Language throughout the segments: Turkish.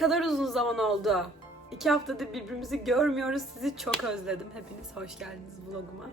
Kadar uzun zaman oldu. İki haftadır birbirimizi görmüyoruz. Sizi çok özledim. Hepiniz hoş geldiniz vloguma.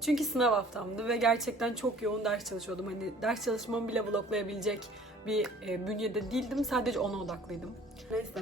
Çünkü sınav haftamdı ve gerçekten çok yoğun ders çalışıyordum. Hani ders çalışmamı bile vloglayabilecek bir e, bünyede değildim. Sadece ona odaklıydım. Neyse.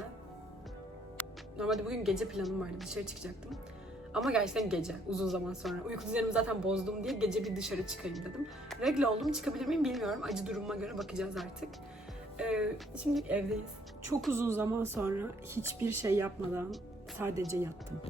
Normalde bugün gece planım vardı. Dışarı çıkacaktım. Ama gerçekten gece, uzun zaman sonra. Uyku düzenimi zaten bozdum diye gece bir dışarı çıkayım dedim. Regle oldum, çıkabilir miyim bilmiyorum. Acı durumuma göre bakacağız artık. Ee, şimdi evdeyiz. Çok uzun zaman sonra hiçbir şey yapmadan sadece yattım.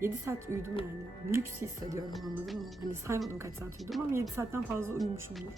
7 saat uyudum yani. Lüks hissediyorum anladın mı? Hani saymadım kaç saat uyudum ama 7 saatten fazla uyumuşumdur.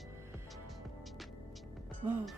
Wow.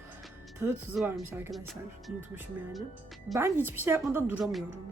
Tadı tuzu varmış arkadaşlar. Unutmuşum yani. Ben hiçbir şey yapmadan duramıyorum.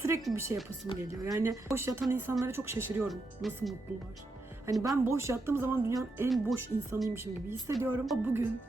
Sürekli bir şey yapasım geliyor. Yani boş yatan insanlara çok şaşırıyorum. Nasıl mutlular. Hani ben boş yattığım zaman dünyanın en boş insanıymışım gibi hissediyorum. Ama bugün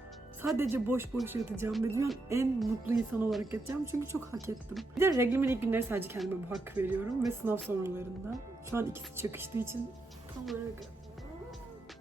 sadece boş boş yatacağım ve dünyanın en mutlu insan olarak yatacağım çünkü çok hak ettim. Bir de reglimin ilk günleri sadece kendime bu hakkı veriyorum ve sınav sonralarında. Şu an ikisi çakıştığı için tam olarak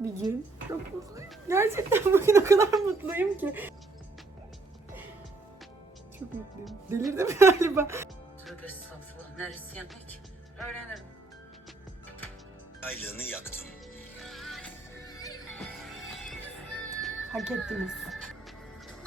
bir gün çok mutluyum. Gerçekten bugün o kadar mutluyum ki. Çok mutluyum. Delirdim galiba. Tövbe estağfurullah. Neresi yemek? Öğrenirim. Aylığını yaktım. Hak ettiniz.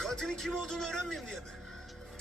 Katilin kim olduğunu öğrenmeyeyim diye mi?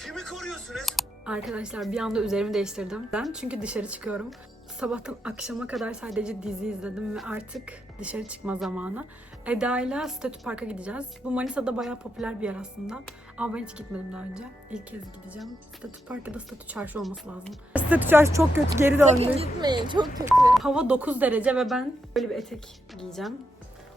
Kimi koruyorsunuz? Arkadaşlar bir anda üzerimi değiştirdim. Ben çünkü dışarı çıkıyorum. Sabahtan akşama kadar sadece dizi izledim ve artık dışarı çıkma zamanı. Eda ile Statü Park'a gideceğiz. Bu Manisa'da bayağı popüler bir yer aslında. Ama ben hiç gitmedim daha önce. İlk kez gideceğim. Statü Park ya da Statü Çarşı olması lazım. Statü Çarşı çok kötü geri döndü. Gitmeyin çok kötü. Hava 9 derece ve ben böyle bir etek giyeceğim.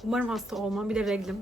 Umarım hasta olmam. Bir de reglim.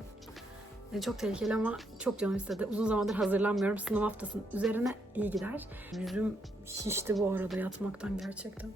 Yani çok tehlikeli ama çok canım istedi. Uzun zamandır hazırlanmıyorum. Sınav haftasının üzerine iyi gider. Yüzüm şişti bu arada yatmaktan gerçekten.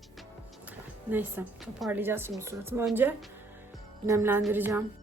Neyse toparlayacağız şimdi suratımı. Önce nemlendireceğim.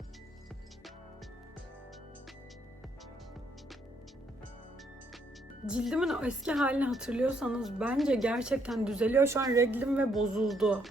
Cildimin eski halini hatırlıyorsanız bence gerçekten düzeliyor. Şu an reglim ve bozuldu.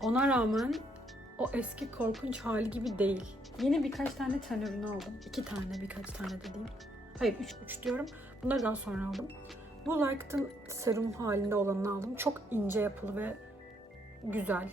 Ona rağmen o eski korkunç hali gibi değil. Yine birkaç tane ten ürünü aldım. İki tane birkaç tane dediğim. Hayır üç, üç diyorum. Bunları daha sonra aldım. Bu Lark'ın serum halinde olanını aldım. Çok ince yapılı ve güzel.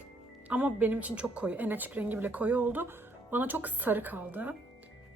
Ama benim için çok koyu. En açık rengi bile koyu oldu. Bana çok sarı kaldı.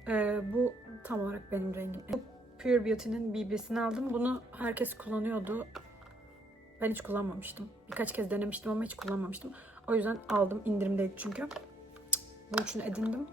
Ee, bu tam olarak benim rengim. Bu Pure Beauty'nin BB'sini aldım. Bunu herkes kullanıyordu. Ben hiç kullanmamıştım. Birkaç kez denemiştim ama hiç kullanmamıştım. O yüzden aldım. İndirimdeydi çünkü. Bu üçünü edindim.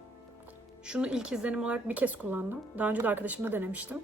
Şunu ilk izlenim olarak bir kez kullandım. Daha önce de arkadaşımla denemiştim.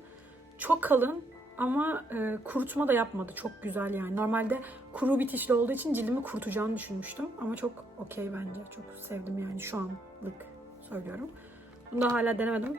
Çok kalın ama e, kurutma da yapmadı. Çok güzel yani. Normalde kuru bitişli olduğu için cildimi kurutacağını düşünmüştüm. Ama çok okey bence. Çok sevdim yani şu anlık söylüyorum. Bunu da hala denemedim.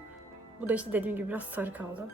Bu da işte dediğim gibi biraz sarı kaldı.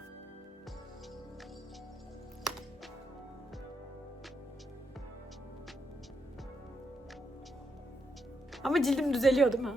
Ama cildim düzeliyor değil mi?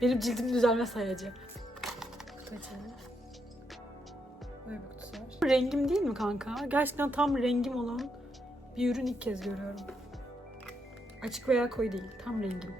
Benim cildim düzelme sayacı. Kutu açalım. Böyle bir kutusu var. Rengim değil mi kanka? Gerçekten tam rengim olan bir ürün ilk kez görüyorum. Açık veya koyu değil. Tam rengim.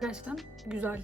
Gerçekten güzel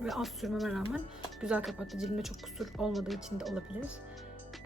ve az sürmeme rağmen güzel kapattı. Cildimde çok kusur olmadığı için de olabilir.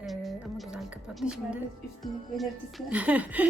Ee, ama güzel kapattı. Şimdi Üstünlük belirtisi.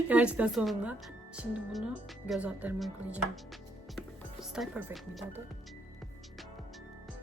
Gerçekten sonunda. Şimdi bunu göz altlarıma uygulayacağım. Style Perfect miydi adı?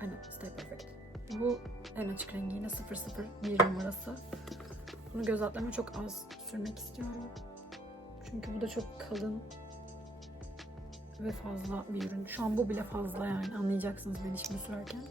Aynen Style Perfect. Bu en açık rengi yine 001 numarası. Bunu göz altlarıma çok az sürmek istiyorum. Çünkü bu da çok kalın ve fazla bir ürün. Şu an bu bile fazla yani anlayacaksınız beni şimdi sürerken.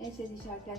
en sevdiği şarkı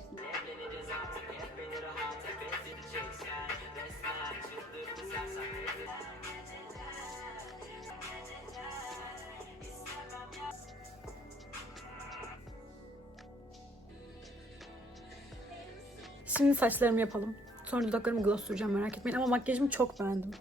Şimdi saçlarımı yapalım. Sonra dudaklarımı gloss süreceğim merak etmeyin. Ama makyajımı çok beğendim.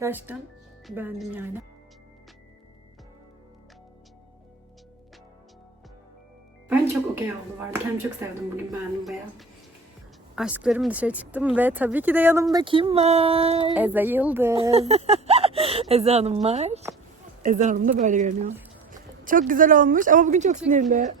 Gerçekten beğendim yani. Ben çok okey oldu vardı. Kendimi çok sevdim bugün beğendim bayağı. Aşklarım dışarı çıktım ve tabii ki de yanımda kim var? Eza Yıldız. Eza Hanım var. Eza Hanım da böyle görünüyor. Çok güzel olmuş ama bugün çok sinirli.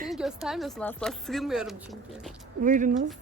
Beni göstermiyorsun asla. Sığmıyorum çünkü. Buyurunuz.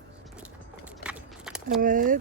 Evet.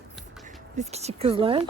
Biz küçük kızlar.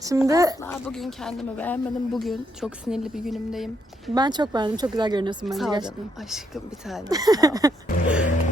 Şimdi Asla bugün kendimi beğenmedim. Bugün çok sinirli bir günümdeyim. ben çok beğendim. Çok güzel görünüyorsun bence Sağ ol gerçekten. canım. Aşkım bir tane.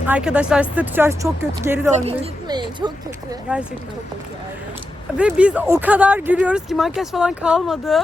Arkadaşlar sırt çarşı çok kötü geri döndük. Gitmeyin. Çok kötü. Gerçekten. Çok kötü yani. Ve biz o kadar gülüyoruz ki makyaj falan kalmadı.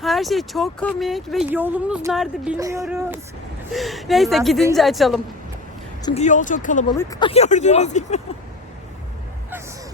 Her şey çok komik ve yolumuz nerede bilmiyoruz. Neyse gidince açalım. Çünkü yol çok kalabalık. Gördüğünüz gibi.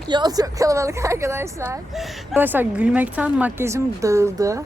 Yol çok kalabalık arkadaşlar. Arkadaşlar gülmekten makyajım dağıldı.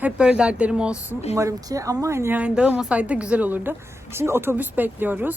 Hep böyle dertlerim olsun umarım ki. Ama hani yani dağılmasaydı da güzel olurdu. Şimdi otobüs bekliyoruz.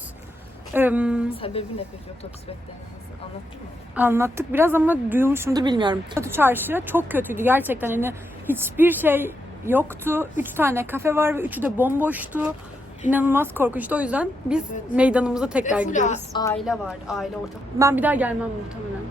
Ee, Sebebi ne peki otobüs beklememesi? Anlattın mı? anlattık biraz ama duymuşumdur bilmiyorum. Kötü çarşı çok kötüydü gerçekten. Hani hiçbir şey yoktu. Üç tane kafe var ve üçü de bomboştu. İnanılmaz korkunçtu. O yüzden biz meydanımıza tekrar gidiyoruz. aile var. Aile ortak Ben bir daha gelmem muhtemelen.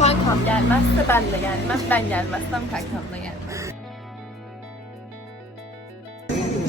Kankam gelmezse ben de gelmem. Ben gelmezsem kankam da gelmez.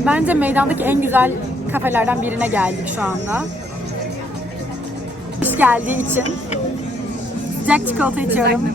Bence meydandaki en güzel kafelerden birine geldik şu anda. İş geldiği için sıcak çikolata içiyorum.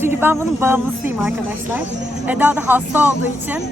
Çünkü ben bunun bağımlısıyım arkadaşlar. Eda da hasta olduğu için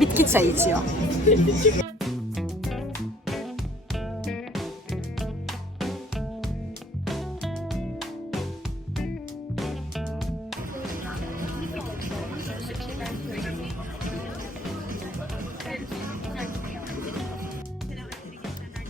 bitki çayı içiyor.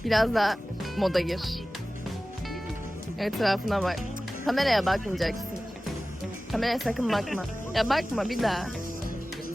Biraz daha moda gir. Etrafına bak. Kameraya bakmayacaksın. Kameraya sakın bakma. Ya bakma bir daha.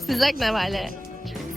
Sıcak ne vale?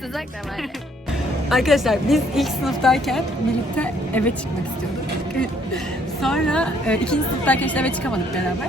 Sıcak ne vale? Arkadaşlar biz ilk sınıftayken birlikte eve çıkmak istiyorduk. Sonra e, ikinci sınıftayken işte eve çıkamadık beraber.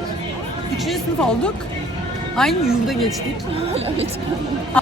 Üçüncü sınıf olduk. Aynı yurda geçtik.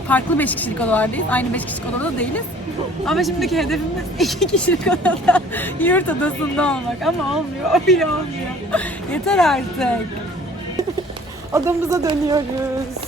Farklı beş kişilik odalardayız. Aynı beş kişilik odada da değiliz. Ama şimdiki hedefimiz iki kişilik odada yurt odasında olmak. Ama olmuyor. O bile olmuyor. Yeter artık. Odamıza dönüyoruz.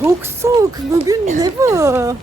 Çok soğuk. Bugün ne bu?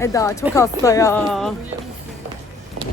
Eda çok hasta ya.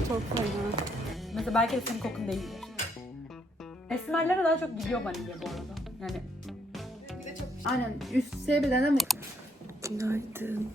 Çok fena. Mesela belki de senin kokun değildir. Esmerlere daha çok gidiyor vanilya bu arada. Yani Aynen üst seviyeden ama Günaydın.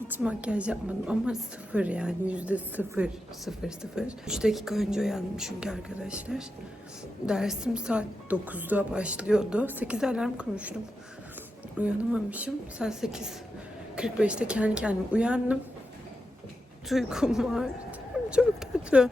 Hiç makyaj yapmadım ama sıfır yani yüzde sıfır sıfır sıfır. Üç dakika önce uyandım çünkü arkadaşlar. Dersim saat 9'da başlıyordu. 8'de alarm kurmuştum. Uyanamamışım. Saat 8.45'te kendi kendime uyandım. Uykum var. Çok kötü.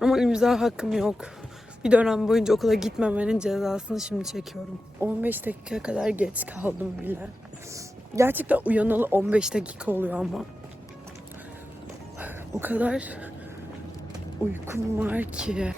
Ama imza hakkım yok. Bir dönem boyunca okula gitmemenin cezasını şimdi çekiyorum. 15 dakika kadar geç kaldım bile. Gerçekten uyanalı 15 dakika oluyor ama. O kadar uykum var ki.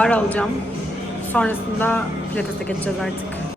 bar alacağım. Sonrasında pilatese geçeceğiz artık.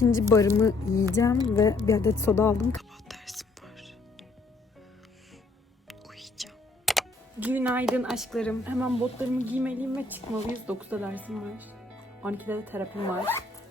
İkinci barımı yiyeceğim ve bir adet soda aldım. Sabah dersim var. Uyuyacağım. Günaydın aşklarım. Hemen botlarımı giymeliyim ve çıkmalıyız. 9'da dersim var. 12'de de terapim var.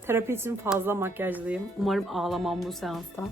Terapi için fazla makyajlıyım. Umarım ağlamam bu seansta.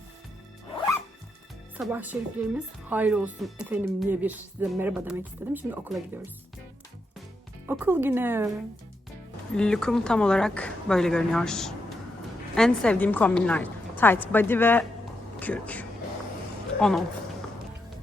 Sabah şeriflerimiz hayır olsun efendim diye bir size merhaba demek istedim. Şimdi okula gidiyoruz. Okul günü. Lookum tam olarak böyle görünüyor. En sevdiğim kombinler. Tight body ve kürk. Ono.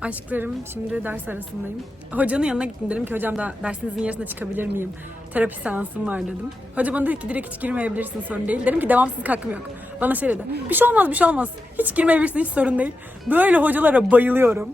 Aşklarım şimdi ders arasındayım. Hocanın yanına gittim dedim ki hocam da dersinizin yarısına çıkabilir miyim? Terapi seansım var dedim. Hoca bana dedi ki direkt hiç girmeyebilirsin sorun değil. Dedim ki devamsızlık hakkım yok. Bana şey dedi. Bir şey olmaz bir şey olmaz. Hiç girmeyebilirsin hiç sorun değil. Böyle hocalara bayılıyorum.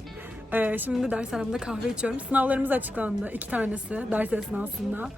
Ee, şimdi ders aramda kahve içiyorum. Sınavlarımız açıklandı. iki tanesi ders esnasında.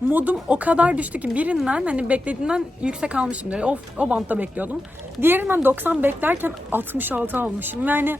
Modum o kadar düştü ki birinden hani beklediğimden yüksek almışımdır. O, o bantta bekliyordum. Diğerinden 90 beklerken 66 almışım. Yani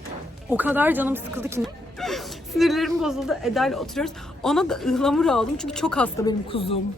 o kadar canım sıkıldı ki Sinirlerim bozuldu. Eda ile oturuyoruz. Ona da ıhlamur aldım çünkü çok hasta benim kuzum.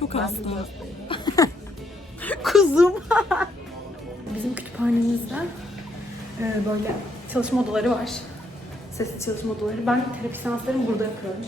Çok hasta. kuzum. Bizim kütüphanemizde e, böyle çalışma odaları var. Sesli çalışma odaları. Ben terapi seanslarımı burada yapıyorum.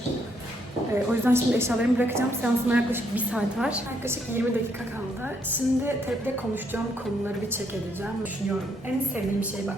E, o yüzden şimdi eşyalarımı bırakacağım. Seansıma yaklaşık bir saat var. Yaklaşık 20 dakika kaldı. Şimdi terapide konuşacağım konuları bir check edeceğim. Düşünüyorum. En sevdiğim şey bak.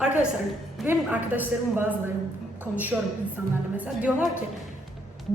Arkadaşlar benim arkadaşlarım bazıları konuşuyorum insanlarla mesela. Diyorlar ki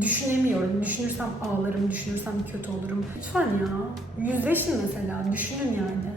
düşünemiyorum. Düşünürsem ağlarım, düşünürsem kötü olurum. Lütfen ya. Yüzleşin mesela. Düşünün yani.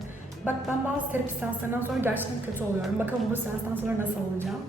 Bak ben bazı terapi seanslarından sonra gerçekten kötü oluyorum. Bakalım bu seanstan sonra nasıl olacağım.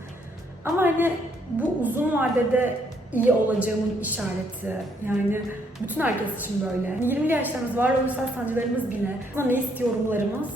Ama hani bu uzun vadede iyi olacağımın işareti. Yani bütün herkes için böyle. 20'li yaşlarımız, varoluşsal sancılarımız bile. Ama ne istiyorumlarımız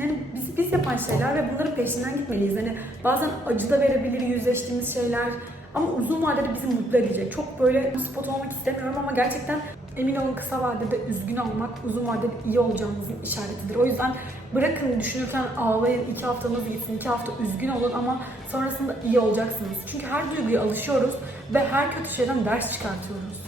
yani biz, biz yapan şeyler ve bunların peşinden gitmeliyiz. Hani bazen acı da verebilir yüzleştiğimiz şeyler ama uzun vadede bizi mutlu edecek. Çok böyle spot olmak istemiyorum ama gerçekten emin olun kısa vadede üzgün olmak uzun vadede iyi olacağımızın işaretidir. O yüzden bırakın düşünürken ağlayın, iki haftanız gitsin, iki hafta üzgün olun ama sonrasında iyi olacaksınız. Çünkü her duyguya alışıyoruz ve her kötü şeyden ders çıkartıyoruz.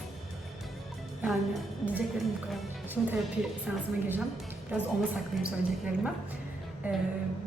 Yani diyeceklerim bu kadar. Şimdi terapi seansına gireceğim. Biraz ona saklayayım söyleyeceklerimi. Ee,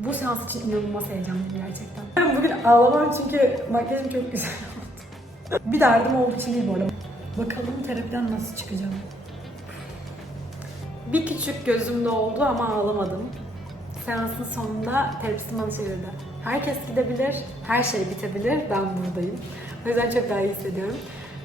bu seans için inanılmaz heyecanlıyım gerçekten. Bugün ağlamam çünkü makyajım çok güzel. Bir derdim olduğu için değil bu arada. Bakalım terapiden nasıl çıkacağım. Bir küçük gözümde oldu ama ağlamadım. Seansın sonunda terapistim bana çevirdi. Herkes gidebilir, her şey bitebilir, ben buradayım. O yüzden çok daha iyi hissediyorum.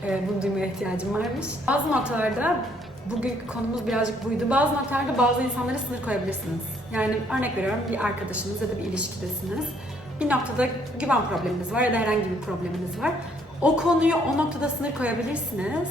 Ee, bunu duymaya ihtiyacım varmış. Bazı noktalarda bugünkü konumuz birazcık buydu. Bazı noktalarda bazı insanlara sınır koyabilirsiniz. Yani örnek veriyorum bir arkadaşınız ya da bir ilişkidesiniz. Bir noktada güven probleminiz var ya da herhangi bir probleminiz var. O konuyu o noktada sınır koyabilirsiniz.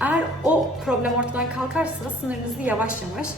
Eğer o problem ortadan kalkarsa sınırınızı yavaş yavaş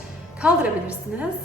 kaldırabilirsiniz.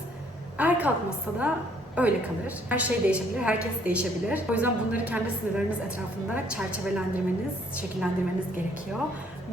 Eğer kalkmazsa da öyle kalır. Her şey değişebilir, herkes değişebilir. O yüzden bunları kendi sınırlarınız etrafında çerçevelendirmeniz, şekillendirmeniz gerekiyor.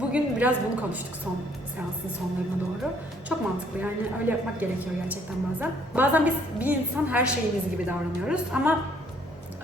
Bugün biraz bunu konuştuk son seansın sonlarına doğru. Çok mantıklı yani öyle yapmak gerekiyor gerçekten bazen. Bazen biz bir insan her şeyimiz gibi davranıyoruz ama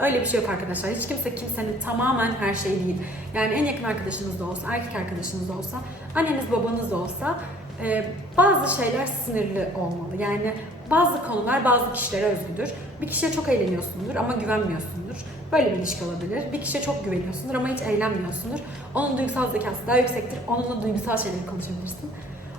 Öyle bir şey yok arkadaşlar. Hiç kimse kimsenin tamamen her şeyi değil. Yani en yakın arkadaşınız da olsa, erkek arkadaşınız da olsa, anneniz babanız da olsa e, bazı şeyler sınırlı olmalı. Yani bazı konular bazı kişilere özgüdür. Bir kişiye çok eğleniyorsundur ama güvenmiyorsundur. Böyle bir ilişki olabilir. Bir kişiye çok güveniyorsundur ama hiç eğlenmiyorsundur. Onun duygusal zekası daha yüksektir. Onunla duygusal şeyleri konuşabilirsin.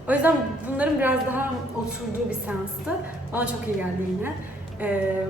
O yüzden bunların biraz daha oturduğu bir seanstı. Bana çok iyi geldi yine. Ee,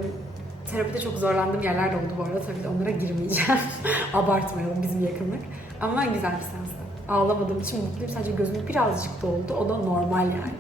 terapide çok zorlandığım yerler de oldu bu arada. Tabii de onlara girmeyeceğim. Abartmayalım bizim yakınlık. Ama güzel bir seanstı. Ağlamadığım için mutluyum. Sadece gözüm birazcık doldu. O da normal yani.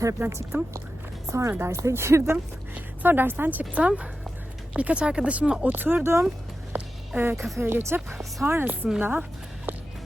Terapiden çıktım. Sonra derse girdim. Sonra dersten çıktım. Birkaç arkadaşımla oturdum. e, kafeye geçip. Sonrasında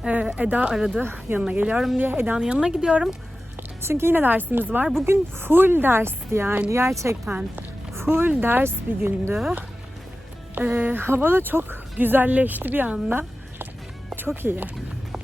e, Eda aradı yanına geliyorum diye. Eda'nın yanına gidiyorum. Çünkü yine dersimiz var. Bugün full dersti yani gerçekten. Full ders bir gündü. E, hava da çok güzelleşti bir anda. Çok iyi.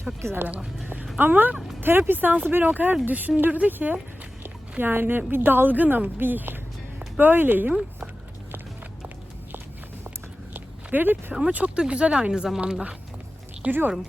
Çok güzel hava. Ama terapi seansı beni o kadar düşündürdü ki yani bir dalgınım, bir böyleyim. Garip ama çok da güzel aynı zamanda. Yürüyorum.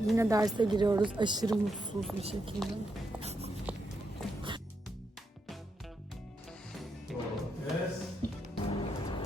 Yine derse giriyoruz aşırı mutsuz bir şekilde.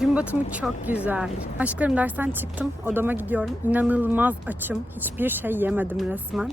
Gün batımı çok güzel. Aşklarım dersten çıktım. Odama gidiyorum. İnanılmaz açım. Hiçbir şey yemedim resmen.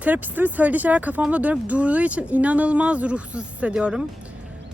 Terapistimin söylediği şeyler kafamda dönüp durduğu için inanılmaz ruhsuz hissediyorum.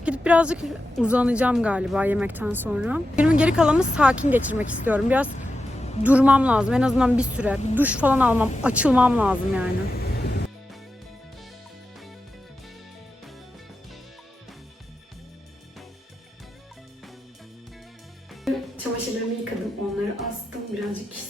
Gidip birazcık uzanacağım galiba yemekten sonra. Günümün geri kalanını sakin geçirmek istiyorum. Biraz durmam lazım. En azından bir süre. Bir duş falan almam, açılmam lazım yani.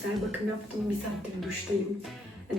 Kişisel bakım yaptım. Bir saattir duştayım.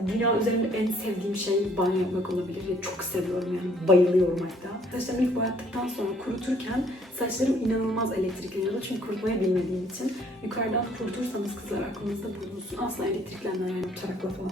Dünya üzerinde en sevdiğim şey banyo yapmak olabilir ve çok seviyorum yani bayılıyorum hatta. Saçlarımı ilk boyattıktan sonra kuruturken saçlarım inanılmaz elektrikleniyordu çünkü kurutmayı bilmediğim için. Yukarıdan kurutursanız kızlar aklınızda bulunsun. Asla elektriklenmeden yani tarakla falan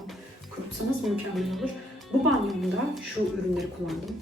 kurutsanız mükemmel olur. Bu banyomda şu ürünleri kullandım.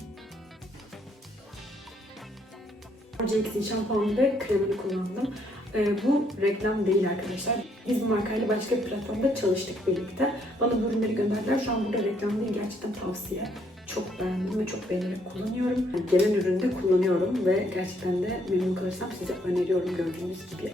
JX'in şampuanı ve kremini kullandım. Ee, bu reklam değil arkadaşlar. Biz bu markayla başka bir platformda çalıştık birlikte. Bana bu ürünleri gönderdiler. Şu an burada reklam değil gerçekten tavsiye. Çok beğendim ve çok beğenerek kullanıyorum. Gelen ürünü de kullanıyorum ve gerçekten de memnun kalırsam size öneriyorum gördüğünüz gibi.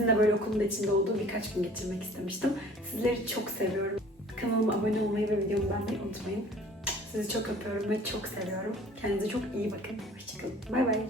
Sizinle böyle okulun içinde olduğu birkaç gün geçirmek istemiştim. Sizleri çok seviyorum. Kanalıma abone olmayı ve videomu beğenmeyi unutmayın. Sizi çok öpüyorum ve çok seviyorum. Kendinize çok iyi bakın. Hoşçakalın. Bay bay.